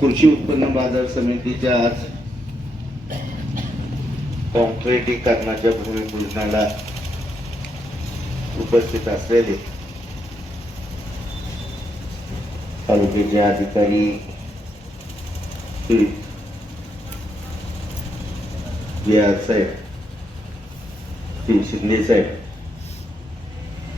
कृषी उत्पन्न बाजार समितीच्या आज कॉन्क्रिटीकरणाच्या भूमिपूजनाला उपस्थित असलेले तालुक्याचे अधिकारी साहेब श्री शिंदे साहेब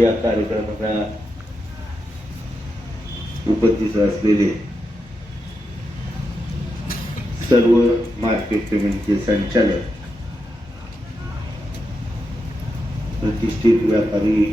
या कार्यक्रमाला उपस्थित असलेले सर्व मार्केट पेमेंटचे संचालक प्रतिष्ठित व्यापारी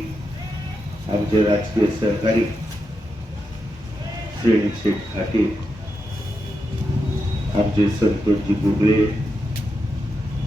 आमचे राजकीय सहकारी श्रेणी शेठ खाटे आमचे संतोषजी गुगळे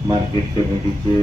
मार्केट कमिटीचे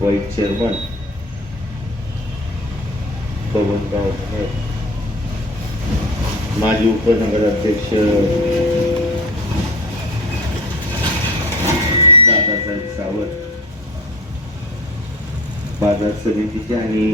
व्हाईस चेअरमन पवनराव गाव माजी उपनगराध्यक्ष दादासाहेब सावंत बाजार समितीचे आणि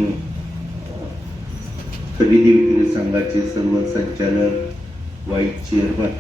खरेदी विक्री संघाचे सर्व संचालक वाईट चेअरमन.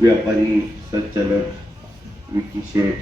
व्यापारी संचालक विकी शेठ.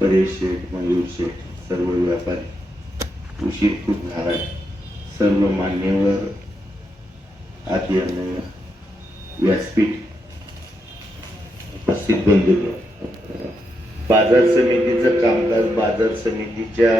परेश शेठ मयूर शेठ सर्व व्यापारी. उशीर खूप झाला सर्व मान्यवर आदरणीय व्यासपीठ उपस्थित बंधू बाजार समितीचं कामकाज बाजार समितीच्या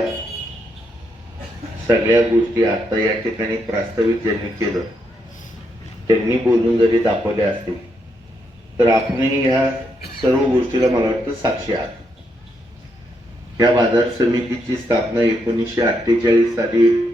सगळ्या गोष्टी आता या ठिकाणी प्रास्ताविक ज्यांनी केलं. त्यांनी बोलून जरी दाखवल्या असतील तर आपणही ह्या सर्व गोष्टीला मला वाटतं साक्षी आहात. या बाजार समितीची स्थापना एकोणीसशे अठ्ठेचाळीस साली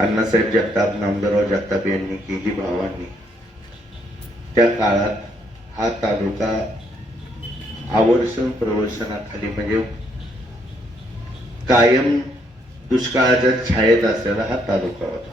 अण्णासाहेब जगताप नामदारराव जगताप यांनी केली भावांनी त्या काळात हा तालुका आवर्षण प्रवर्षणाखाली म्हणजे कायम दुष्काळाच्या छायेत असलेला हा तालुका होता.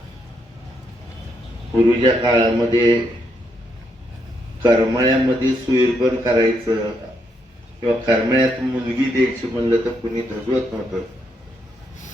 पूर्वीच्या काळामध्ये करमाळ्यामध्ये सुईरपण करायचं किंवा करमाळ्यात मुलगी द्यायची म्हणलं तर कुणी धजवत नव्हतं.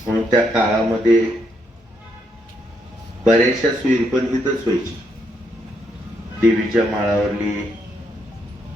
म्हणून त्या काळामध्ये बऱ्याचशा सुईरपण तिथंच व्हायची. देवीच्या माळावरली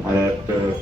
मला वाटतं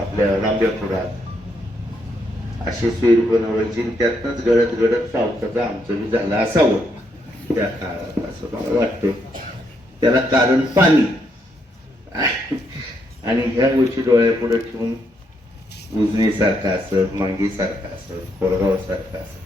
आपल्या लांब्या खुडात अशी सुईर पण व्हायची त्यातनंच गडत गडत सावकाचा आमचं बी झालं असावं त्या काळात असं मला वाटतं. त्याला कारण पाणी. आणि ह्या गोष्टी डोळ्यापुढे ठेवून उजनीसारखा असत मांगीसारखा असत कोरगाव सारखा असत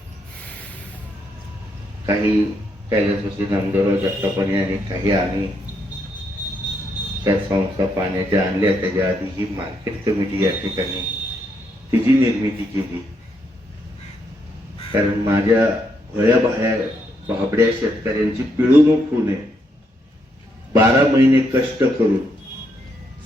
काही कैलासवासी नामदेवराव जगतापाने आणि काही आम्ही त्या संस्था पाण्याच्या आणल्या त्याच्या आधी ही मार्केट कमिटी या ठिकाणी तिची निर्मिती केली. कारण माझ्या भळ्या बाहेर भाबड्या शेतकऱ्यांची पिळवणूक होऊ नये. बारा महिने कष्ट करून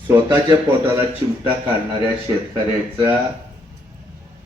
स्वतःच्या पोटाला चिमटा काढणाऱ्या शेतकऱ्याचा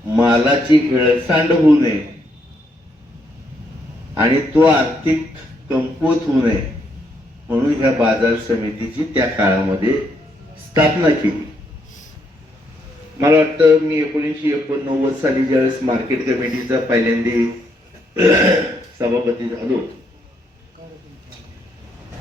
मालाची हेळसांड होऊ नये. आणि तो आर्थिक कमकुवत होऊ नये म्हणून ह्या बाजार समितीची त्या काळामध्ये स्थापना केली. मला वाटतं मी एकोणीसशे एकोणनव्वद साली ज्यावेळेस मार्केट कमिटीचा पहिल्यांदा सभापती झालो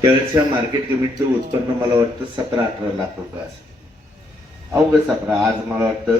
त्यावेळेस या मार्केट कमिटीचं उत्पन्न मला वाटतं सतरा अठरा लाख रुपये असेल. अवघ सतरा आज मला वाटतं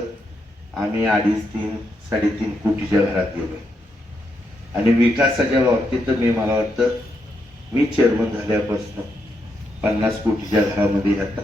आम्ही अडीच तीन साडेतीन कोटीच्या घरात गेलो आणि विकासाच्या बाबतीत तर मी मला वाटतं मी चेअरमन झाल्यापासून पन्नास कोटीच्या घरामध्ये आता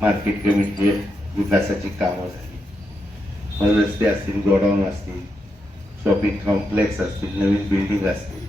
मार्केट कमिटीचे विकासाची कामं झाली. मग रस्ते असतील गोडाऊन असतील शॉपिंग कॉम्प्लेक्स असतील नवीन बिल्डिंग असतील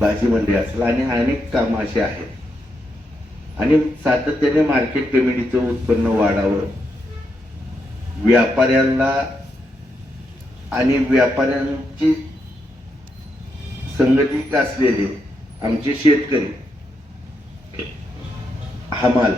भाजी मंडळी असेल आणि अनेक कामं अशी आहेत. आणि सातत्याने मार्केट कमिटीचं उत्पन्न वाढावं. व्यापाऱ्यांना आणि व्यापाऱ्यांची संघटित असलेले आमचे शेतकरी हमाल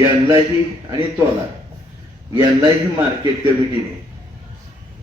यांनाही आणि तोला यांनाही मार्केट कमिटीने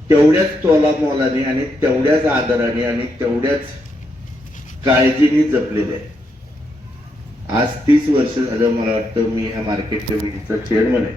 तेवढ्याच तोला मोलाने आणि तेवढ्याच आदराने आणि तेवढ्याच काळजीने जपलेले आहे आज तीस वर्ष झालं मला वाटतं मी ह्या मार्केट कमिटीचा चेअरमन आहे.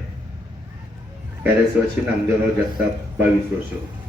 कैलासवासी नामदेवराव जगताप बावीस वर्ष होते.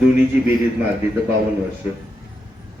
दोन्हीची बेरीज मारली तर बावन्न वर्ष.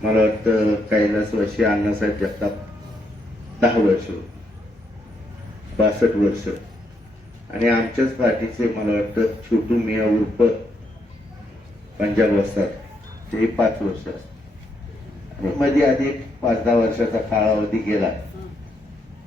मला वाटतं कैलास वर्षी अण्णासाहेब जगताप दहा वर्ष. बासष्ट वर्ष. आणि आमच्याच पार्टीचे मला वाटतं छोटू मिया उर्फ पंजाब असतात ते पाच वर्ष आणि मध्ये आधी पाच दहा वर्षाचा कालावधी गेला.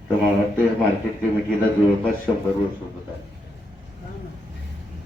तर मला वाटतं मार्केट कमिटीला जवळपास शंभर वर्ष होत आहे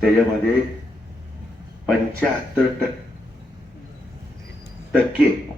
त्याच्यामध्ये पंच्याहत्तर टक्के.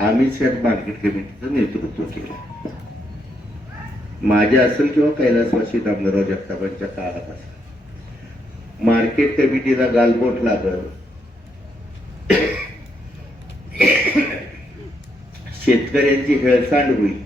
आम्हीच या मार्केट कमिटीचं नेतृत्व केलं. माझे असेल किंवा कैलासवासी दामोदरराव जगतापांच्या काळात असेल. मार्केट कमिटीला गालबोट लागल. शेतकऱ्यांची हेळसांड होईल.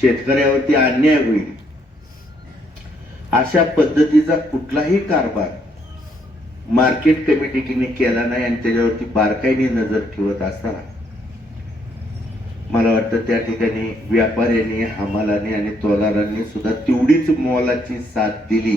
शेतकऱ्यावरती अन्याय होईल. अशा पद्धतीचा कुठलाही कारभार मार्केट कमिटीने केला नाही आणि त्याच्यावरती बारकाईने नजर ठेवत असताना मला वाटतं त्या ठिकाणी व्यापाऱ्यांनी हमालाने आणि तोलारांनी सुद्धा तेवढीच मोलाची साथ दिली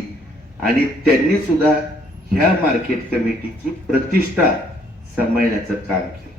आणि त्यांनी सुद्धा ह्या मार्केट कमिटीची प्रतिष्ठा सांभाळण्याचं काम केलं.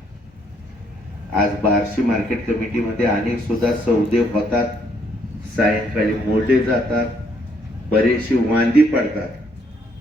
आज बार्शी मार्केट कमिटीमध्ये अनेक सुद्धा सौदे होतात सायंकाळी मोडले जातात बरेचशी वांदी पडतात.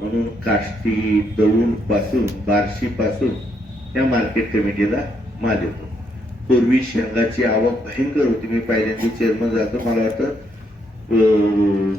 म्हणून काष्टी दौंडपासून बार्शी पासून या मार्केट कमिटीला माल येतो. पूर्वी शेंगाची आवक भयंकर होती. मी पहिल्यांदा चेअरमन जातो मला वाटतं अं,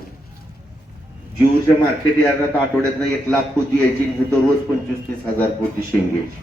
जीवच्या मार्केट यार्डात आठवड्यातनं एक लाख पोती यायची आणि तर रोज पंचवीस तीस हजार पोती शेंग यायची.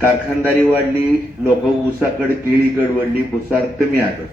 कारखानदारी वाढली लोक ऊसाकडे केळीकडे वाढली भुसार कमी आलं.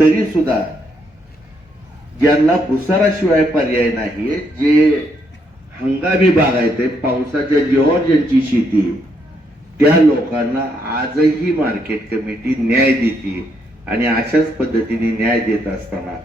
तरी सुद्धा ज्यांना भुसाराशिवाय पर्याय नाही जे हंगामी भाग आहेत पावसाच्या जेव्हा ज्यांची शेती त्या लोकांना आजही मार्केट कमिटी न्याय देते आणि अशाच पद्धतीने न्याय देत असताना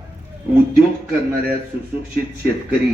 उद्योग करणाऱ्या सुशिक्षित शेतकरी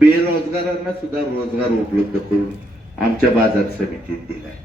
बेरोजगारांना सुद्धा रोजगार उपलब्ध करून आमच्या बाजार समितीत दिलाय.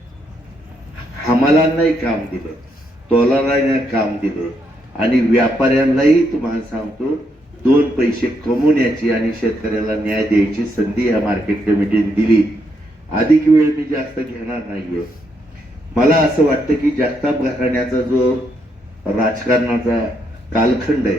हमालांनाही काम दिलं तोलारांना काम दिलं आणि व्यापाऱ्यांनाही तुम्हाला सांगतो दोन पैसे कमवण्याची आणि शेतकऱ्याला न्याय द्यायची संधी या मार्केट कमिटीने दिली. अधिक वेळ मी जास्त घेणार नाहीये. मला असं वाटतं की जगताप घराण्याचा जो राजकारणाचा कालखंड आहे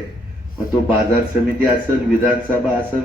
मग तो बाजार समिती असेल विधानसभा असेल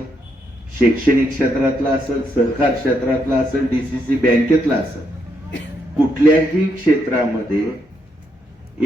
शैक्षणिक क्षेत्रातला असेल सहकार क्षेत्रातला असेल डीसीसी बँकेतला असेल कुठल्याही क्षेत्रामध्ये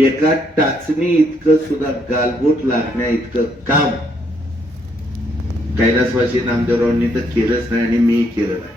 एका टाचणी इतकं सुद्धा गालबोट लागण्या इतकं काम कैलासवासी नामदेवरावांनी तर केलंच नाही आणि मी केलं नाही.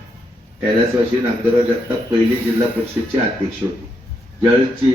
कैलासवासी नामदेवराव जगताप पहिले जिल्हा परिषदचे अध्यक्ष होते. ज्यावेळेसची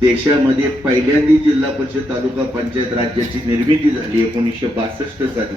देशामध्ये पहिल्यांदा जिल्हा परिषद तालुका पंचायत राज्याची निर्मिती झाली एकोणीसशे बासष्ट साली.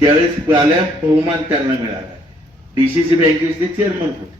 त्यावेळेस पहिला बहुमान त्यांना मिळाला. डीसीसी बँकेचे चेअरमन होते.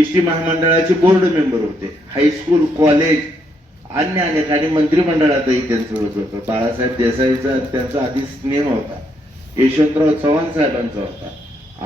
इष्टी महामंडळाचे बोर्ड मेंबर होते. हायस्कूल कॉलेज अन्य अनेक आणि मंत्रिमंडळातही त्यांचं होत होतं. बाळासाहेब देसाईचा त्यांचा आधी स्नेह होता. यशवंतराव चव्हाण साहेबांचा होता.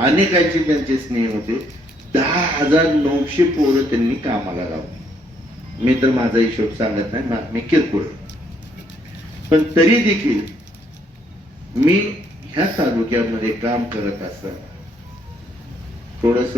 अनेकांचे त्यांचे स्नेह होते. दहा हजार नऊशे पोरं त्यांनी कामाला लावली. मी तर माझा हिशोब सांगत नाही मी किरकोळ. पण तरी देखील मी ह्या तालुक्यामध्ये काम करत असताना थोडस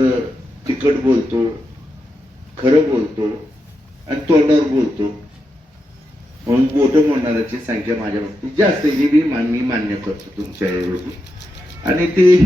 तिखट बोलतो खरं बोलतो आणि तोंडावर बोलतो. म्हणून बोट म्हणणाऱ्याची संख्या माझ्या बाबतीत जास्त जी मी मान- मी मान्य करतो तुमच्या ऐवजी. आणि ते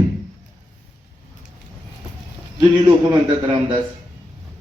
जुनी लोक म्हणतात रामदास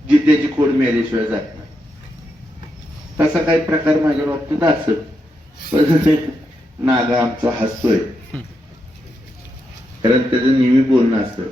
जिद्याची खोड मिळाल्याशिवाय जात नाही. तसा काही प्रकार माझ्या बाबतीत असत नागा आमचा हसतोय. कारण त्याचं नेहमी बोलणं असतं.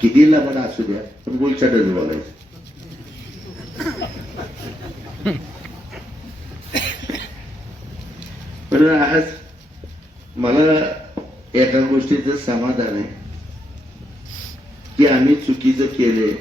किती लबाड असू द्या पण बोलच्या बोलायचं. पण आज मला एका गोष्टीचं समाधान आहे. की आम्ही चुकीचं केले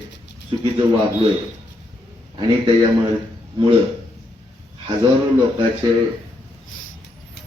चुकीचं वागलोय. आणि त्याच्यामुळे मुळं हजारो लोकांचे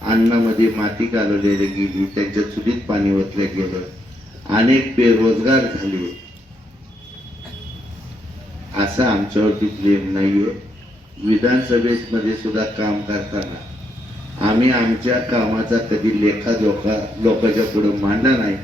अन्नामध्ये माती कालवलेली गेली त्यांच्या चुलीत पाणी ओतलं गेलं अनेक बेरोजगार झाले. असं आमच्यावरती प्रेम नाहीये. विधानसभेमध्ये सुद्धा काम करताना आम्ही आमच्या कामाचा कधी लेखा जोखा लोकांच्या पुढे मांडला नाही.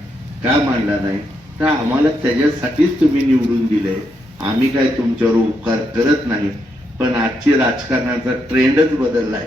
का मांडला नाही? तर आम्हाला त्याच्यासाठीच तुम्ही निवडून दिले. आम्ही काय तुमच्यावर उपकार करत नाही. पण आजची राजकारणाचा ट्रेंडच बदललाय.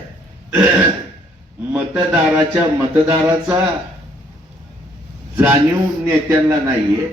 मतदाराच्या मतदाराचा जाणीव नेत्यांना नाहीये.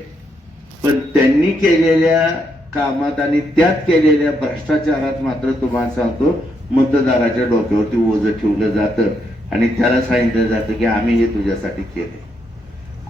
पण त्यांनी केलेल्या कामात आणि त्यात केलेल्या भ्रष्टाचारात मात्र तुम्हाला सांगतो मतदाराच्या डोक्यावरती ओझं ठेवलं जातं आणि त्याला सांगितलं जातं की आम्ही हे तुझ्यासाठी केले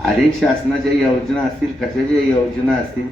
अनेक शासनाच्या योजना असतील कशाच्या योजना असतील?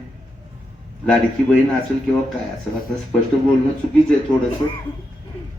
लाडकी बहीण असेल किंवा काय असेल आता स्पष्ट बोलणं चुकीचं आहे थोडस.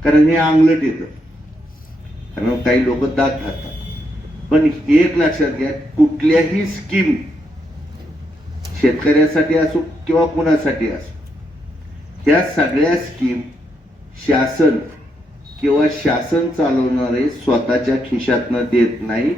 कारण हे आंगलट येतं. कारण काही लोक दात खातात. पण एक लक्षात घ्या कुठल्याही स्कीम शेतकऱ्यासाठी असो किंवा कुणासाठी असो त्या सगळ्या स्कीम शासन किंवा शासन चालवणारे स्वतःच्या खिशातनं देत नाही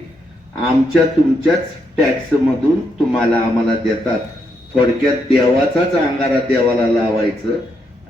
आमच्या तुमच्याच टॅक्समधून तुम्हाला आम्हाला देतात. थोडक्यात देवाचाच अंगारा देवाला लावायचं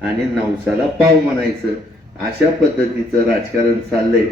आणि नवसाला पाव म्हणायचं. अशा पद्धतीचं राजकारण चाललंय.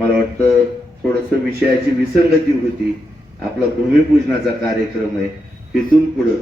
मला वाटतं थोडस विषयाची विसंगती होती. आपला भूमिपूजनाचा कार्यक्रम आहे. तिथून पुढं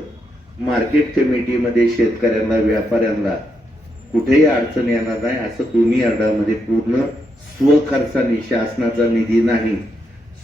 मार्केट कमिटीमध्ये शेतकऱ्यांना व्यापाऱ्यांना कुठेही अडचण येणार नाही. असं दोन्ही यार्डामध्ये पूर्ण स्वखर्चाने शासनाचा निधी नाही.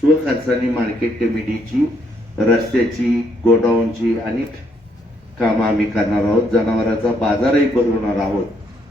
स्वखर्चाने मार्केट कमिटीची रस्त्याची गोडाऊनची आणि कामं आम्ही करणार आहोत. जनावरांचा बाजारही भरवणार आहोत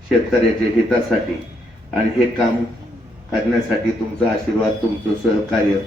शेतकऱ्याच्या हितासाठी. आणि हे काम करण्यासाठी तुमचा आशीर्वाद तुमचं सहकार्य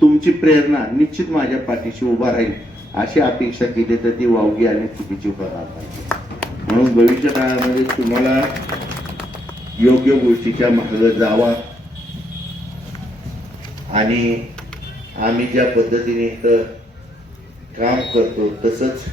तुमची प्रेरणा निश्चित माझ्या पाठीशी उभा राहील अशी अपेक्षा केली तर ती वावगी आणि चुकीची उभा राहणार म्हणून भविष्य काळामध्ये तुम्हाला योग्य गोष्टीच्या मार्ग जावा. आणि आम्ही ज्या पद्धतीने इथं काम करतो तसंच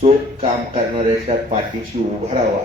चोख काम करणाऱ्याच्या पाठीशी उभा राहावा.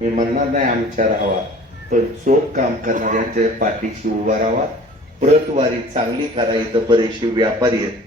मी म्हणणार नाही आमच्या राहावा पण चोख काम करणाऱ्यांच्या पाठीशी उभा राहावा. प्रतवारी चांगली करा इथं बरेचसे व्यापारी आहेत.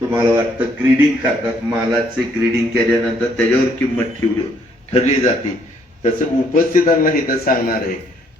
तुम्हाला वाटतं ग्रीडिंग करतात? मालाचे ग्रीडिंग केल्यानंतर त्याच्यावर किंमत ठेवली ठरली जाते. तसं उपस्थितांना इथं सांगणार आहे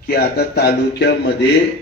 की आता तालुक्यामध्ये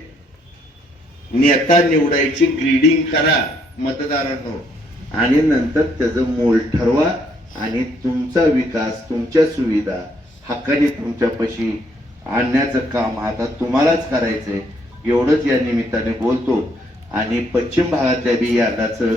नेता निवडायची ग्रीडिंग करा मतदारांनो. आणि नंतर त्याचं मोल ठरवा आणि तुमचा विकास तुमच्या सुविधा हक्काने तुमच्यापाशी आणण्याचं काम आता तुम्हालाच करायचंय. एवढंच या निमित्ताने बोलतो. आणि पश्चिम भागातल्या बी यादाचं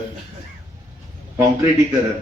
कॉन्क्रिटीकरण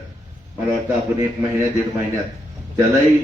मला वाटतं आपण एक महिन्या दीड महिन्यात त्यालाही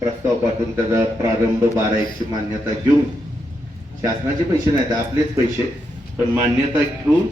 प्रस्ताव पाठवून त्याचा प्रारंभ बारा एकची मान्यता घेऊन शासनाचे पैसे नाहीत आपलेच पैसे. पण मान्यता घेऊन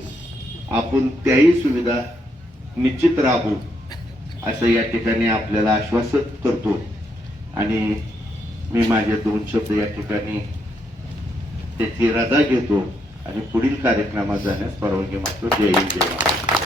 आपण त्याही सुविधा निश्चित राबवू असं या ठिकाणी आपल्याला आश्वासन करतो. आणि मी माझे दोन शब्द या ठिकाणी त्याची रजा घेतो आणि पुढील कार्यक्रमात जाण्यास परवानगी मागतो. जय हिंद जय महाराज